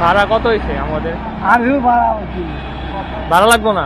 ভাড়া কত হয়েছে আমাদের? আমিও ভাড়া হচ্ছি ভাড়া লাগবো না?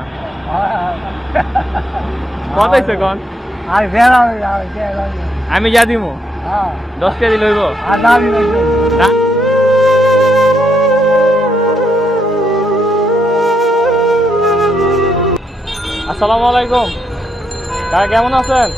কত হয়েছে কন? হয়ে আমি যা দিমু। হ্যাঁ। দশ কেজি লইব? দাবি আসসালামু আলাইকুম। কাকা কেমন আছেন?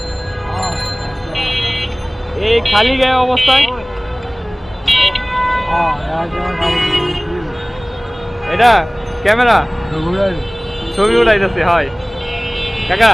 এই খালি গায়ে অবস্থায়? এটা ক্যামেরা? ছবি উঠাইতেছে হয়। কাকা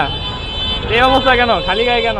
এই অবস্থা কেন? খালি গায়ে কেন?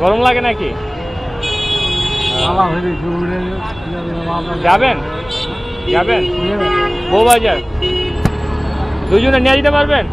গরম লাগে নাকি? যাবেন? যাবেন? বউবাজার দুজনে নিয়ে যেতে পারবেন?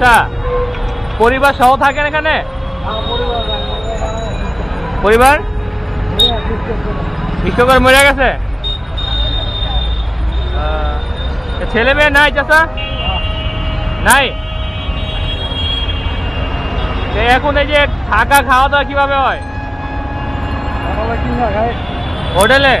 চাচা পরিবার সহ থাকেন এখানে? পরিবার? বিশ্বকর মরে গেছে? ছেলে মেয়ে নাই চাচা? নাই? এখন এই যে থাকা খাওয়া দাওয়া কীভাবে হয়? হোটেলে?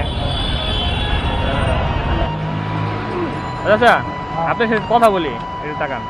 আচ্ছা সাথে কথা বলি, একটু তাকান।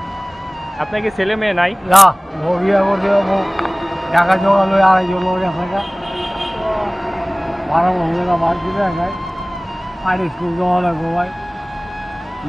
আপনার কি ছেলে মেয়ে নাই? না ভরিয়া ভরিয়া টাকা জমা লই আড়াইশো লোক টাকা বারো হয়ে না মার দিলে নাই আর স্কুল জমা লাগবো ভাই।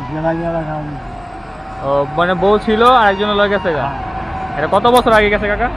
জেলা জেলা ও মানে বউ ছিল আর একজন লয়ে গেছে গা? এটা কত বছর আগে গেছে কাকা?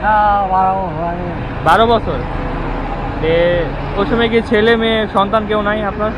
বারো বছর আগে বারো বছর? ওই সময় কি ছেলে মেয়ে সন্তান কেউ নাই আপনার?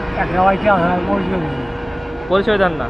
পরিচয় দেন। না।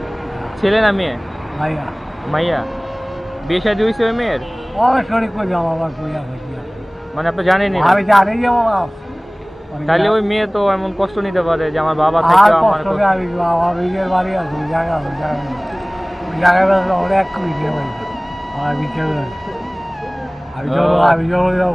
ছেলে না মেয়ে? ভাইয়া মাইয়া? বিয়ে শাদী হয়েছে ওই মেয়ের? যাব আবার কই মানে আপনি আমি জানি তাহলে ওই মেয়ে তো এমন কষ্ট নিতে পারে যে আমার বাবা আর থেকে আমার কষ্ট করে আমি আমার নিজের বাড়ি আছে ওই জায়গা আছে জায়গা। জায়গাটা অনেক কমে দিয়ে পারি আমার বিকেল আমি চলো আমি চলো যাব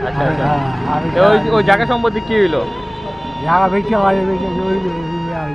আচ্ছা আচ্ছা। ওই ওই জায়গা সম্পত্তি কি হইল? জায়গা বেঁচে ওই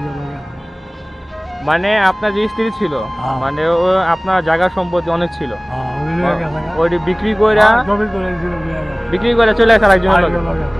চলো মানে আপনার যে স্ত্রী ছিল হ্যাঁ। মানে ও আপনার জায়গা সম্পত্তি অনেক ছিল হ্যাঁ ওইটি বিক্রি কইরা করে বিক্রি করে চলে আসে আরেকজন আরেক লোকে। লোক আছে।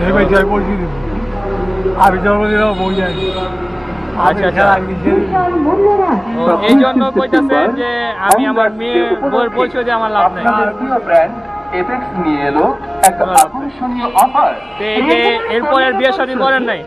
এই বেঁচে আমি আচ্ছা, আচ্ছা। এই জন্য কইতাছে যে আমি আমার মেয়ে বউয়ের পরিচয় দিয়ে আমার লাভ নাই ভারতীয় নিয়ে এলো করেন নাই?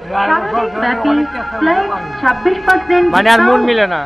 মানে আর মন মিলে না?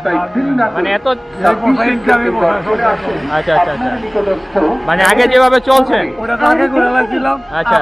মানে এত আচ্ছা আচ্ছা আচ্ছা। মানে আগে যেভাবে লাগছিলাম আচ্ছা।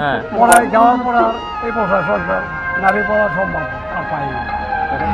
হ্যাঁ।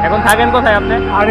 এখন থাকেন কোথায় আপনি? আর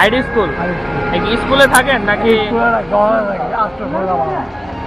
আইডি স্কুল? স্কুল। থাকেন নাকি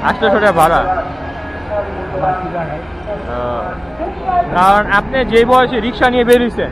আটশো টাকা ভাড়া। কারণ আপনি যে বয়সে রিক্সা নিয়ে বেরিয়েছেন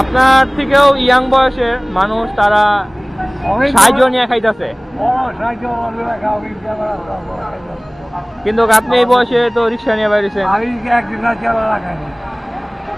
আপনার থেকেও ইয়াং বয়সের মানুষ তারা সাহায্য নিয়ে খাইতেছে। কিন্তু আপনি এই বয়সে তো রিক্সা নিয়ে বেরিয়েছেন।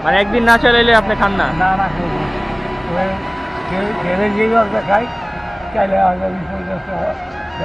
মানে একদিন না চালাইলে আপনি খান না? খেলে- খেলে যে খাই চাইলে হয়তো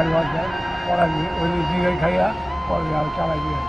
ভাত যায় পরে আমি ওই দিকে খাইয়া পরে আমি চালাই দিয়ে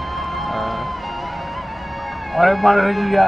অনেক মানুষ যা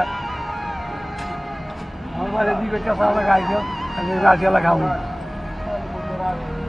আমার চাষা খাইছো আমি রাজিয়ালা খাব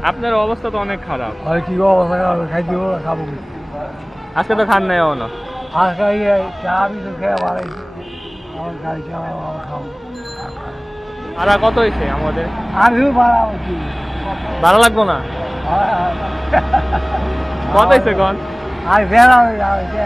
আপনার অবস্থা তো অনেক খারাপ। আর কি অবস্থা খাব খাই দিব খাব আজকে তো খান নাই আর খাই এই চা বিস্কুট খেয়ে বাড়াইছি। আমার খাই চা খাব ভাড়া কত হয়েছে আমাদের? আমিও ভাড়া হচ্ছি ভাড়া লাগবো না? কত হয়েছে কন? আর ভেড়া হয়ে হয়ে।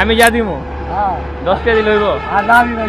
আমি যা দিমু। হ্যাঁ। দশ কেজি লইব? না দিলে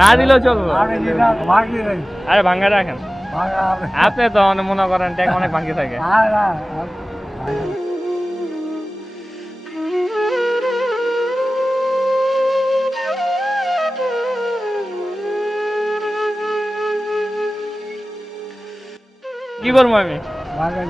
না দিলেও চলবো। আরে ভাঙ্গা রাখেন। আপনি তো অনেক মনে করেন ট্যাগ অনেক ভাঙ্গি থাকে। কি করব আমি? ভাঙা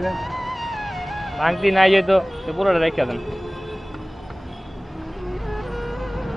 ভাঙতি নাই যেত তো পুরোটা রেখে দেন।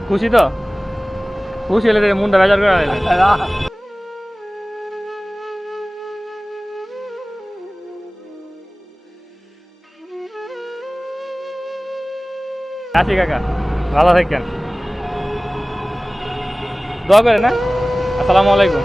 খুশি তো? খুশি হলে তো মনটা বেজার করে দিলেন আছি কাকা ভালো থাকেন। দোয়া করে না আসসালামু আলাইকুম।